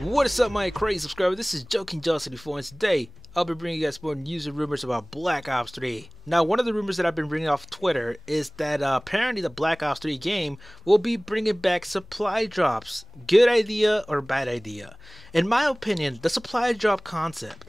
What is up my crazy subscriber, this is Joekinggiant74 and today I'll be bringing you guys more news and rumors about Black Ops 3. Now one of the rumors that I've been bringing off Twitter is that uh, apparently the Black Ops 3 game will be bringing back supply drops. Good idea or bad idea? In my opinion, the supply drop concept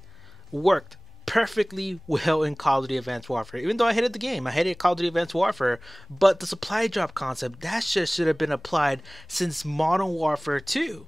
worked perfectly well in Call of Duty Advanced Warfare. Even though I hated the game, I hated Call of Duty Advanced Warfare, but the supply drop concept, that shit should have been applied since Modern Warfare 2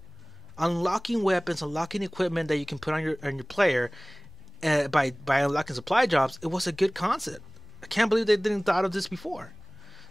unlocking weapons, unlocking equipment that you can put on your on your player uh, by by unlocking supply drops, it was a good concept. I can't believe they didn't thought of this before.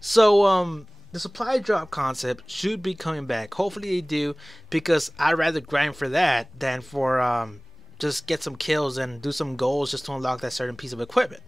So um the supply drop concept should be coming back. Hopefully they do because I'd rather grind for that than for um just get some kills and do some goals just to unlock that certain piece of equipment.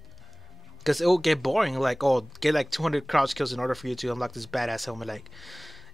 Because it will get boring. Like, oh, get like 200 crouch kills in order for you to unlock this badass helmet. Like,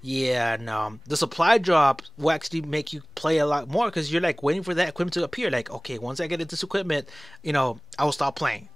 yeah, no. The supply drop will actually make you play a lot more because you're like waiting for that equipment to appear. Like, okay, once I get this equipment, you know, I will stop playing.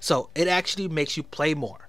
So it actually makes you play more.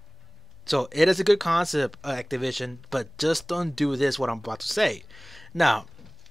So it is a good concept, uh, Activision, but just don't do this. What I'm about to say. Now,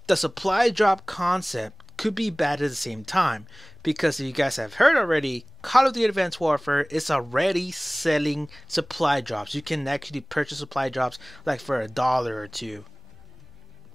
the supply drop concept could be bad at the same time because you guys have heard already, Call of Duty Advanced Warfare is already selling supply drops. You can actually purchase supply drops like for a dollar or two.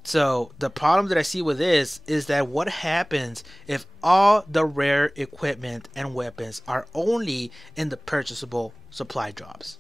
So the problem that I see with this is that what happens if all the rare equipment and weapons are only in the purchasable supply drops?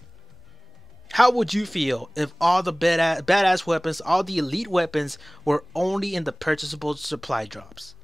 How would you feel if all the badass, badass weapons, all the elite weapons were only in the purchasable supply drops?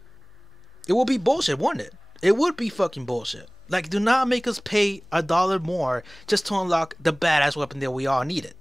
It would be bullshit, wouldn't it? It would be fucking bullshit. Like, do not make us pay a dollar more just to unlock the badass weapon that we all needed.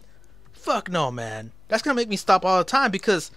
Fuck no, man. That's gonna make me stop all the time because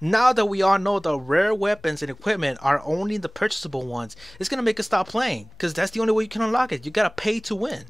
now that we all know the rare weapons and equipment are only the purchasable ones, it's gonna make us stop playing because that's the only way you can unlock it. You gotta pay to win.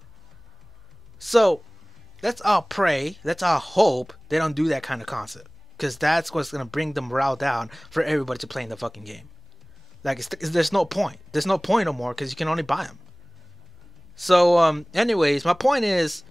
So, let's all pray, let's all hope they don't do that kind of concept because that's what's gonna bring the morale down for everybody to play in the fucking game. Like, it's, there's no point. There's no point no more because you can only buy them. So, um, anyways, my point is,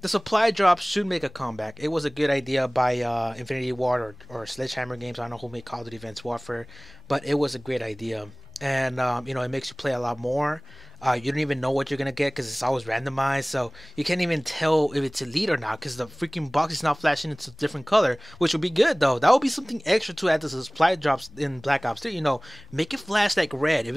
the supply drops should make a comeback. It was a good idea by uh, Infinity Ward or, or Sledgehammer Games. I don't know who made Call of Duty Advanced Warfare, but it was a great idea. And, um, you know, it makes you play a lot more. Uh, you don't even know what you're gonna get because it's always randomized, so you can't even tell if it's elite or not because the freaking box is not flashing into a different color, which would be good though. That would be something extra to add to the supply drops in Black Ops 3. You know, make it flash like red. If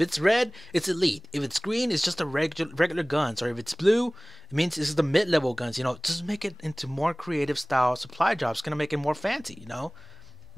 it's red, it's elite. If it's green, it's just a regular regular guns, or if it's blue, it means it's the mid-level guns. You know, just make it into more creative style supply drops. It's gonna make it more fancy. You know.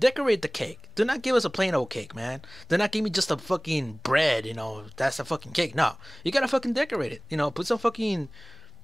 Decorate the cake. Do not give us a plain old cake, man. Do not give me just a fucking bread, you know, that's a fucking cake. No. You gotta fucking decorate it. You know, put some fucking,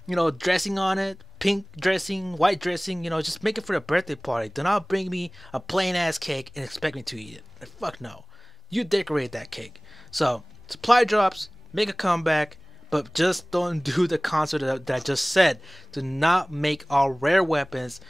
you know, dressing on it. Pink dressing, white dressing, you know, just make it for the birthday party. Do not bring me a plain ass cake and expect me to eat it. Fuck no. You decorate that cake. So, supply drops, make a comeback, but just don't do the concert that, I just said. Do not make our rare weapons,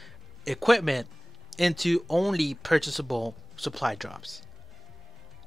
equipment, into only purchasable supply drops.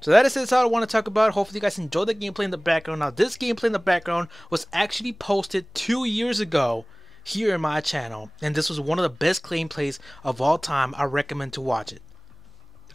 So that is it, all I want to talk about. Hopefully you guys enjoyed the gameplay in the background. Now this gameplay in the background was actually posted two years ago here in my channel. And this was one of the best gameplays of all time. I recommend to watch it.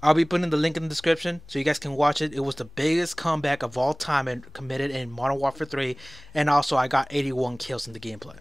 I'll be putting the link in the description so you guys can watch it. It was the biggest comeback of all time and committed in Modern Warfare 3. And also I got 81 kills in the gameplay.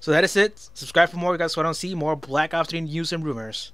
So that is it. Subscribe for more guys so I don't see more Black Ops 3 news and rumors.